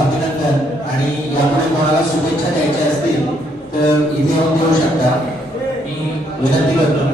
अभिनंदन आणि यापुढे कोणाला शुभेच्छा द्यायच्या असतील तर इथे येऊन देऊ शकता मी विनंती करतो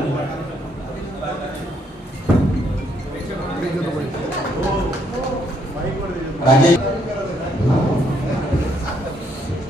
राजे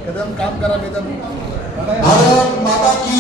कदम काम करा भारत माता की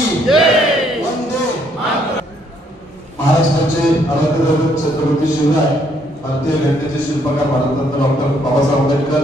महाराष्ट्राचे आराध्य छत्रपती शिवराय भारतीय घटनेचे शिल्पकार भारतरत्न डॉक्टर बाबासाहेब आंबेडकर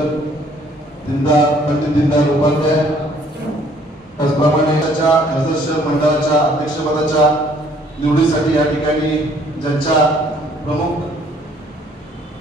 दीनदार पंडित दीनदयाल उपाध्याय त्याचप्रमाणे सदस्य मंडळाच्या अध्यक्षपदाच्या निवडीसाठी या ठिकाणी ज्यांच्या प्रमुख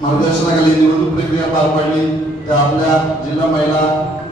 मार्गदर्शनाखाली निवडणूक प्रक्रिया पार पाडली त्या आपल्या जिल्हा महिला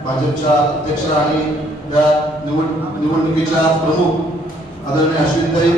भाजपच्या अध्यक्ष आणि त्या निवड निवडणुकीच्या प्रमुख आदरणीय अश्विनताई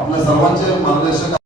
आपल्या सर्वांचे मार्गदर्शक